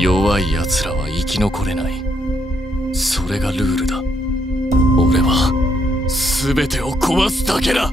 弱い奴らは生き残れない。それがルールだ。俺は全てを壊すだけだ。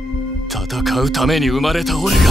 戦うために生まれた俺が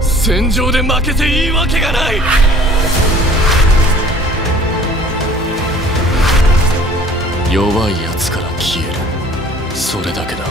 戦場で負けていいわけがない。弱い奴から消える。それだけだ。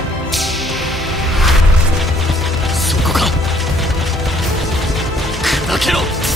そこか。砕けろ。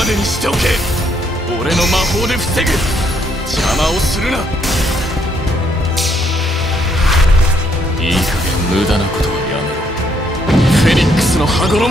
までにしておけ。俺の魔法で防ぐ。邪魔をするな。いい加減無駄なことはやめろ。フェニックスの羽衣。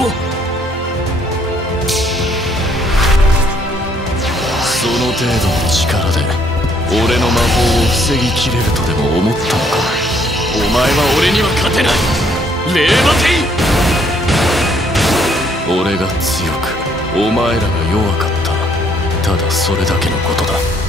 その程度の力で俺の魔法を防ぎきれるとでも思ったのか。お前は俺には勝てない。レーバティ俺が強く。お前らが弱かった。ただそれだけのことだ。